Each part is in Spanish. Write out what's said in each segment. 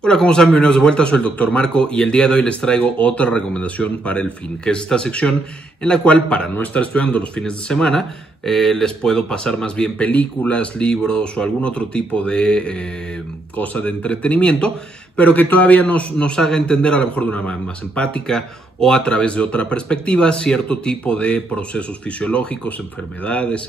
Hola, ¿cómo están? Bienvenidos de vuelta, soy el doctor Marco y el día de hoy les traigo otra recomendación para el fin, que es esta sección en la cual para no estar estudiando los fines de semana eh, les puedo pasar más bien películas, libros o algún otro tipo de eh, cosa de entretenimiento, pero que todavía nos, nos haga entender a lo mejor de una manera más empática o a través de otra perspectiva cierto tipo de procesos fisiológicos, enfermedades,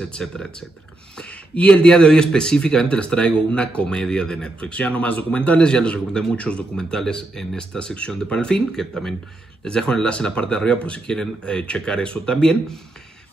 etcétera, etcétera. Y el día de hoy específicamente les traigo una comedia de Netflix. Ya no más documentales, ya les recomendé muchos documentales en esta sección de Para el Fin, que también les dejo el enlace en la parte de arriba por si quieren eh, checar eso también.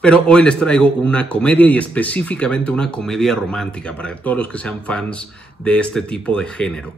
Pero hoy les traigo una comedia y específicamente una comedia romántica para todos los que sean fans de este tipo de género.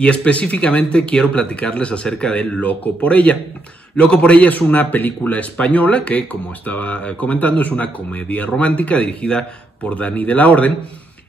Y específicamente quiero platicarles acerca de Loco por ella. Loco por ella es una película española que, como estaba eh, comentando, es una comedia romántica dirigida por Dani de la Orden,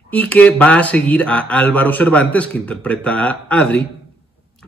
y que va a seguir a Álvaro Cervantes, que interpreta a Adri,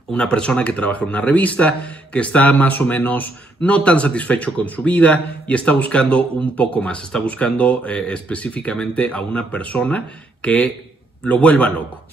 una persona que trabaja en una revista, que está más o menos no tan satisfecho con su vida y está buscando un poco más, está buscando eh, específicamente a una persona que lo vuelva loco.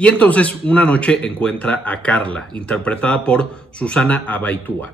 Y entonces una noche encuentra a Carla, interpretada por Susana Abaitúa.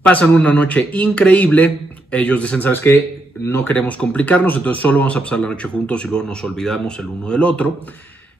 Pasan una noche increíble, ellos dicen, ¿sabes qué? No queremos complicarnos, entonces solo vamos a pasar la noche juntos y luego nos olvidamos el uno del otro,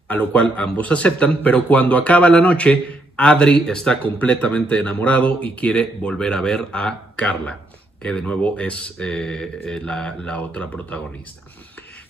a lo cual ambos aceptan, pero cuando acaba la noche, Adri está completamente enamorado y quiere volver a ver a Carla, que de nuevo es eh, eh, la, la otra protagonista.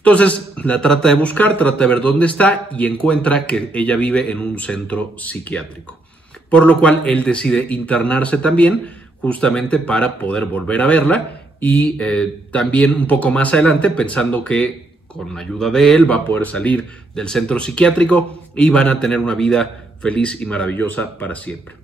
Entonces la trata de buscar, trata de ver dónde está y encuentra que ella vive en un centro psiquiátrico. Por lo cual él decide internarse también justamente para poder volver a verla y eh, también un poco más adelante pensando que con ayuda de él va a poder salir del centro psiquiátrico y van a tener una vida feliz y maravillosa para siempre.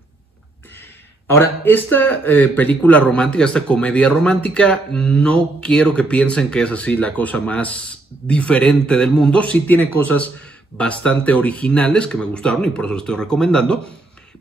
Ahora, esta eh, película romántica, esta comedia romántica, no quiero que piensen que es así la cosa más diferente del mundo. Sí tiene cosas bastante originales que me gustaron y por eso estoy recomendando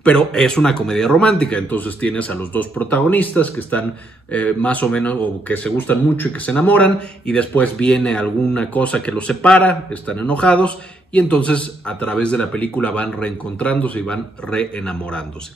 pero es una comedia romántica, entonces tienes a los dos protagonistas que están eh, más o menos o que se gustan mucho y que se enamoran y después viene alguna cosa que los separa, están enojados y entonces a través de la película van reencontrándose y van reenamorándose.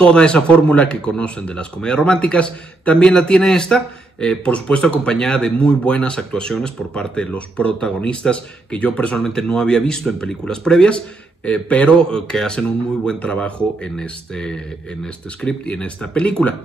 Toda esa fórmula que conocen de las comedias románticas también la tiene esta, eh, por supuesto acompañada de muy buenas actuaciones por parte de los protagonistas que yo personalmente no había visto en películas previas eh, pero eh, que hacen un muy buen trabajo en este, en este script y en esta película.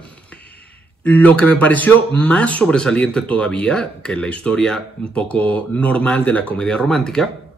Lo que me pareció más sobresaliente todavía que la historia un poco normal de la comedia romántica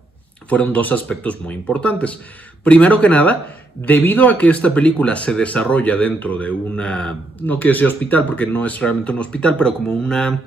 fueron dos aspectos muy importantes. Primero que nada, debido a que esta película se desarrolla dentro de una, no quiero decir hospital porque no es realmente un hospital, pero como un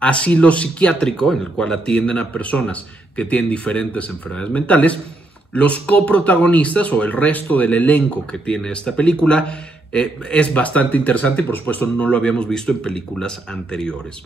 asilo psiquiátrico en el cual atienden a personas que tienen diferentes enfermedades mentales, los coprotagonistas o el resto del elenco que tiene esta película eh, es bastante interesante y por supuesto no lo habíamos visto en películas anteriores.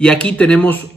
Y aquí tenemos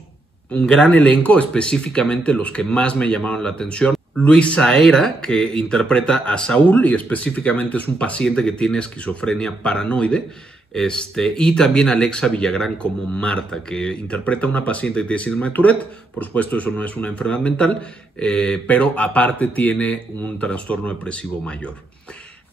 un gran elenco, específicamente los que más me llamaron la atención. Luis Saera, que interpreta a Saúl y específicamente es un paciente que tiene esquizofrenia paranoide. Este, y también Alexa Villagrán como Marta, que interpreta a una paciente que tiene síndrome de Tourette. Por supuesto, eso no es una enfermedad mental, eh, pero aparte tiene un trastorno depresivo mayor.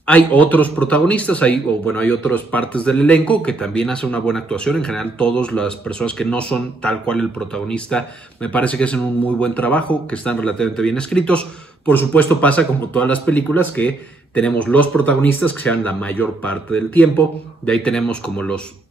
Hay otros protagonistas, hay, o bueno, hay otras partes del elenco que también hacen una buena actuación. En general, todas las personas que no son tal cual el protagonista, me parece que hacen un muy buen trabajo, que están relativamente bien escritos. Por supuesto, pasa como todas las películas que tenemos los protagonistas que sean la mayor parte del tiempo. De ahí tenemos como los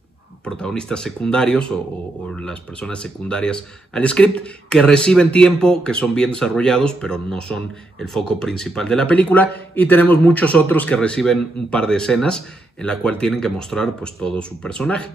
protagonistas secundarios o, las personas secundarias al script que reciben tiempo, que son bien desarrollados, pero no son el foco principal de la película. Y tenemos muchos otros que reciben un par de escenas en la cual tienen que mostrar pues todo su personaje.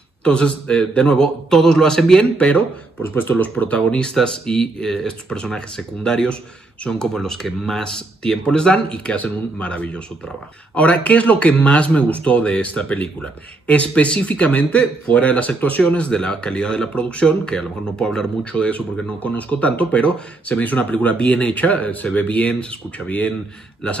Entonces, eh, de nuevo, todos lo hacen bien, pero por supuesto los protagonistas y eh, estos personajes secundarios son como los que más tiempo les dan y que hacen un maravilloso trabajo. Ahora, ¿qué es lo que más me gustó de esta película? Específicamente, fuera de las actuaciones, de la calidad de la producción, que a lo mejor no puedo hablar mucho de eso porque no conozco tanto, pero se me hizo una película bien hecha, eh, se ve bien, se escucha bien, las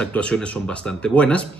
actuaciones son bastante buenas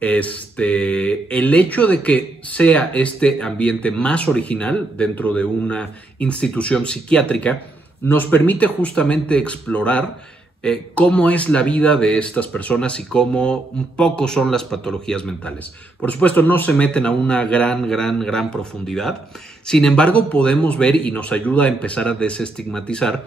este, el hecho de que sea este ambiente más original dentro de una institución psiquiátrica nos permite justamente explorar eh, cómo es la vida de estas personas y cómo un poco son las patologías mentales. Por supuesto, no se meten a una gran, gran, gran profundidad. Sin embargo, podemos ver y nos ayuda a empezar a desestigmatizar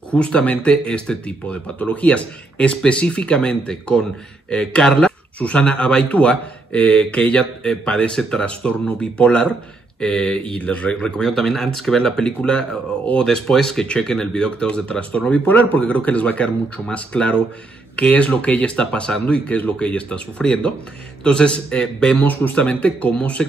justamente este tipo de patologías, específicamente con eh, Carla, Susana Abaitúa, eh, que ella padece trastorno bipolar eh, y les recomiendo también antes que vean la película o, después que chequen el video que tenemos de trastorno bipolar porque creo que les va a quedar mucho más claro qué es lo que ella está pasando y qué es lo que ella está sufriendo. Entonces eh, vemos justamente cómo se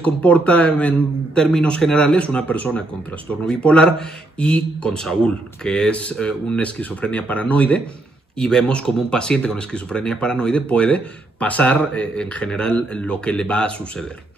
comporta en términos generales una persona con trastorno bipolar y con Saúl, que es eh, una esquizofrenia paranoide y vemos cómo un paciente con esquizofrenia paranoide puede pasar en general lo que le va a suceder.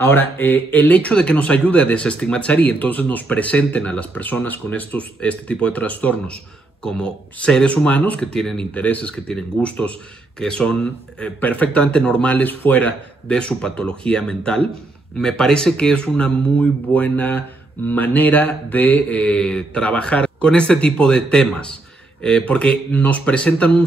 Ahora, eh, el hecho de que nos ayude a desestigmatizar y entonces nos presenten a las personas con estos, este tipo de trastornos como seres humanos que tienen intereses, que tienen gustos, que son eh, perfectamente normales fuera de su patología mental, me parece que es una muy buena manera de eh, trabajar con este tipo de temas. Eh, porque nos presentan un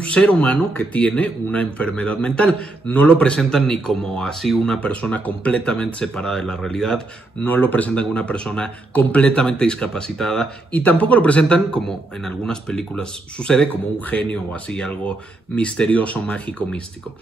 ser humano que tiene una enfermedad mental. No lo presentan ni como así una persona completamente separada de la realidad, no lo presentan como una persona completamente discapacitada y tampoco lo presentan como en algunas películas sucede, como un genio o así, algo misterioso, mágico, místico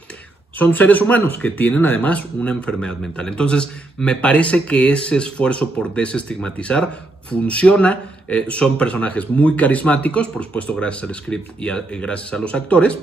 son seres humanos que tienen además una enfermedad mental. Entonces, me parece que ese esfuerzo por desestigmatizar funciona. Eh, son personajes muy carismáticos, por supuesto, gracias al script y, y gracias a los actores.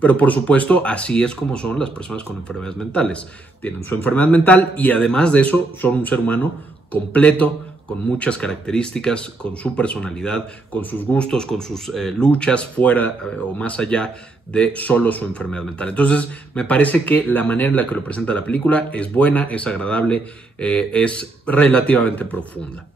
Pero por supuesto, así es como son las personas con enfermedades mentales. Tienen su enfermedad mental y además de eso son un ser humano completo, con muchas características, con su personalidad, con sus gustos, con sus eh, luchas fuera eh, o más allá de solo su enfermedad mental. Entonces, me parece que la manera en la que lo presenta la película es buena, es agradable, eh, es relativamente profunda.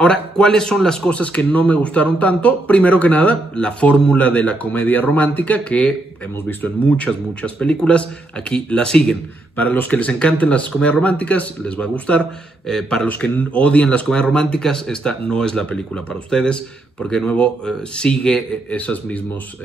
Ahora, ¿cuáles son las cosas que no me gustaron tanto? Primero que nada, la fórmula de la comedia romántica que hemos visto en muchas, muchas películas, aquí la siguen. Para los que les encanten las comedias románticas, les va a gustar. Eh, para los que odian las comedias románticas, esta no es la película para ustedes, porque de nuevo eh, sigue eh, esos mismos,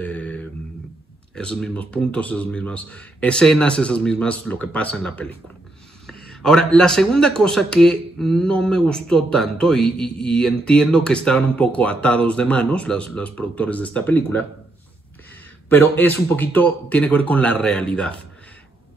esos mismos puntos, esas mismas escenas, esas mismas lo que pasa en la película. Ahora, la segunda cosa que no me gustó tanto, y, entiendo que estaban un poco atados de manos los, productores de esta película, pero es un poquito, tiene que ver con la realidad.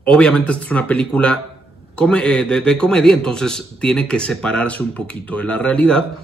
Obviamente esta es una película eh, de, de comedia, entonces tiene que separarse un poquito de la realidad.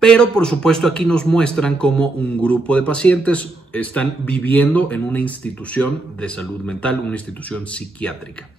Pero por supuesto aquí nos muestran cómo un grupo de pacientes están viviendo en una institución de salud mental, una institución psiquiátrica.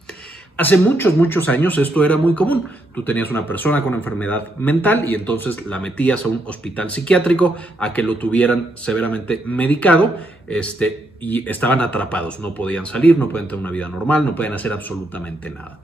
Hace muchos, muchos años esto era muy común. Tú tenías una persona con enfermedad mental y entonces la metías a un hospital psiquiátrico a que lo tuvieran severamente medicado este, y estaban atrapados. No podían salir, no podían tener una vida normal, no podían hacer absolutamente nada.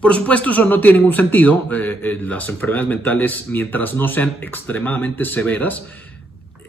Por supuesto, eso no tiene ningún sentido. Eh, eh, las enfermedades mentales, mientras no sean extremadamente severas,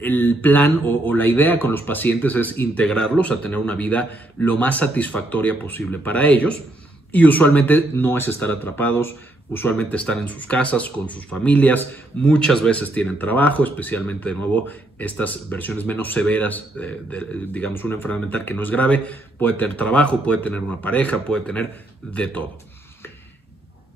el plan o, o, la idea con los pacientes es integrarlos a tener una vida lo más satisfactoria posible para ellos. Y usualmente no es estar atrapados, usualmente están en sus casas, con sus familias, muchas veces tienen trabajo, especialmente de nuevo estas versiones menos severas, de, digamos una enfermedad mental que no es grave, puede tener trabajo, puede tener una pareja, puede tener de todo.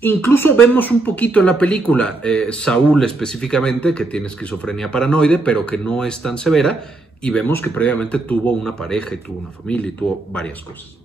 Incluso vemos un poquito en la película eh, Saúl específicamente, que tiene esquizofrenia paranoide, pero que no es tan severa, y vemos que previamente tuvo una pareja y tuvo una familia y tuvo varias cosas.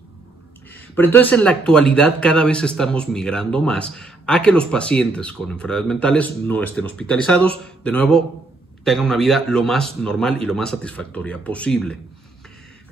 Pero entonces en la actualidad cada vez estamos migrando más a que los pacientes con enfermedades mentales no estén hospitalizados, de nuevo, tengan una vida lo más normal y lo más satisfactoria posible.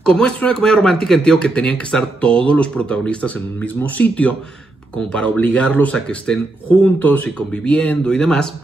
Como esto es una comedia romántica, entiendo que tenían que estar todos los protagonistas en un mismo sitio, como para obligarlos a que estén juntos y conviviendo y demás.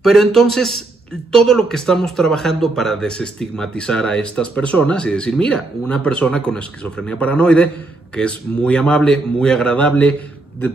Pero entonces todo lo que estamos trabajando para desestigmatizar a estas personas y decir, mira, una persona con esquizofrenia paranoide, que es muy amable, muy agradable,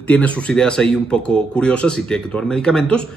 tiene sus ideas ahí un poco curiosas y tiene que tomar medicamentos,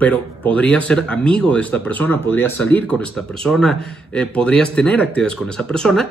pero podrías ser amigo de esta persona, podrías salir con esta persona, eh, podrías tener actividades con esa persona,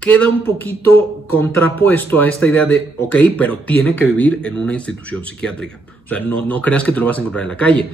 queda un poquito contrapuesto a esta idea de, ok, pero tiene que vivir en una institución psiquiátrica. O sea, no, no creas que te lo vas a encontrar en la calle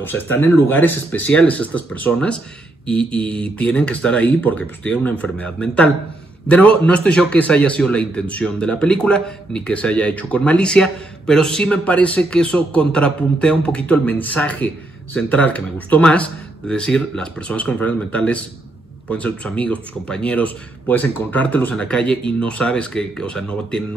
o sea, están en lugares especiales estas personas y, tienen que estar ahí porque pues, tienen una enfermedad mental. De nuevo, no estoy seguro que esa haya sido la intención de la película, ni que se haya hecho con malicia, pero sí me parece que eso contrapuntea un poquito el mensaje central que me gustó más, decir, las personas con enfermedades mentales pueden ser tus amigos, tus compañeros, puedes encontrártelos en la calle y no sabes que, o sea, no tienen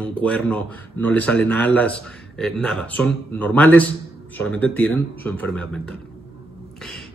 un cuerno, no les salen alas, eh, nada, son normales, solamente tienen su enfermedad mental.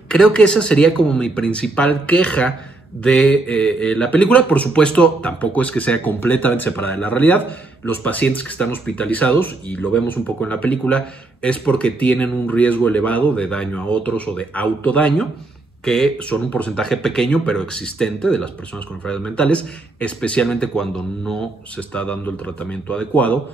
Creo que esa sería como mi principal queja de eh, eh, la película. Por supuesto, tampoco es que sea completamente separada de la realidad. Los pacientes que están hospitalizados, y lo vemos un poco en la película, es porque tienen un riesgo elevado de daño a otros o de autodaño que son un porcentaje pequeño pero existente de las personas con enfermedades mentales, especialmente cuando no se está dando el tratamiento adecuado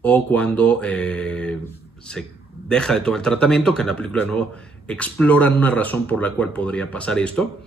o cuando eh, se deja de tomar el tratamiento, que en la película no exploran una razón por la cual podría pasar esto.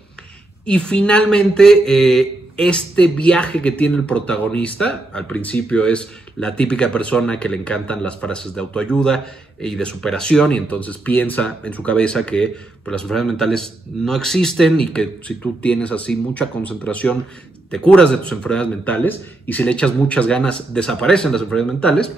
Y finalmente, eh, este viaje que tiene el protagonista, al principio es la típica persona que le encantan las frases de autoayuda y de superación y entonces piensa en su cabeza que pues, las enfermedades mentales no existen y que si tú tienes así mucha concentración, te curas de tus enfermedades mentales y si le echas muchas ganas, desaparecen las enfermedades mentales.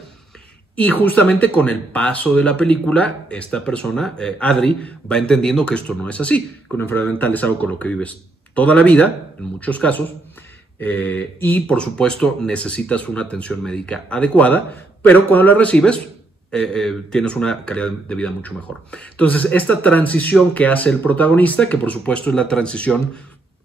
Y justamente con el paso de la película, esta persona, eh, Adri, va entendiendo que esto no es así, que una enfermedad mental es algo con lo que vives toda la vida, en muchos casos, eh, y por supuesto necesitas una atención médica adecuada, pero cuando la recibes, eh, tienes una calidad de vida mucho mejor. Entonces, esta transición que hace el protagonista, que por supuesto es la transición,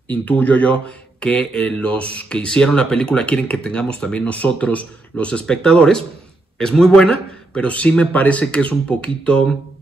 intuyo yo, que los que hicieron la película quieren que tengamos también nosotros, los espectadores, es muy buena, pero sí me parece que es un poquito,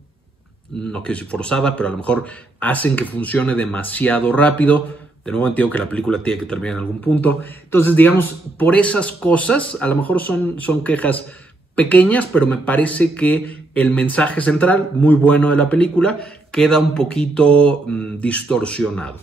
no quiero decir forzada, pero a lo mejor hacen que funcione demasiado rápido. De nuevo entiendo que la película tiene que terminar en algún punto. Entonces, digamos, por esas cosas, a lo mejor son, son quejas pequeñas, pero me parece que el mensaje central, muy bueno de la película, queda un poquito mm, distorsionado.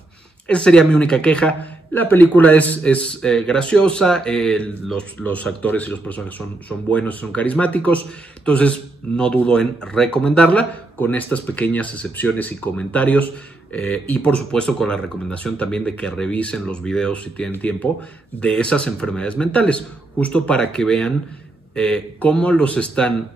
Esa sería mi única queja. La película es, es eh, graciosa, los, actores y los personajes son, son buenos, son carismáticos, entonces no dudo en recomendarla con estas pequeñas excepciones y comentarios eh, y por supuesto con la recomendación también de que revisen los videos si tienen tiempo de esas enfermedades mentales, justo para que vean eh, cómo los están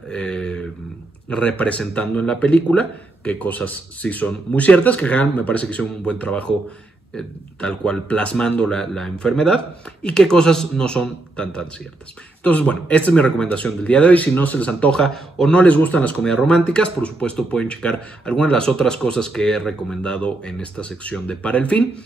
representando en la película, qué cosas sí son muy ciertas, que me parece que hicieron un buen trabajo eh, tal cual plasmando la, enfermedad y qué cosas no son tan tan ciertas. Entonces, bueno, esta es mi recomendación del día de hoy. Si no se les antoja o no les gustan las comedias románticas, por supuesto pueden checar algunas de las otras cosas que he recomendado en esta sección de Para el Fin.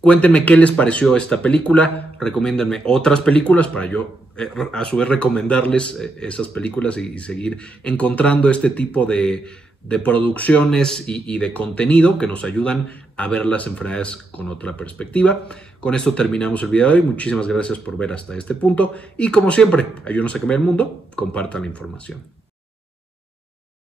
Cuéntenme qué les pareció esta película, recomiéndenme otras películas para yo eh, a su vez recomendarles eh, esas películas y seguir encontrando este tipo de, de producciones y, de contenido que nos ayudan a ver las enfermedades con otra perspectiva. Con esto terminamos el video de hoy. Muchísimas gracias por ver hasta este punto. Y como siempre, ayúdenos a cambiar el mundo. Compartan la información.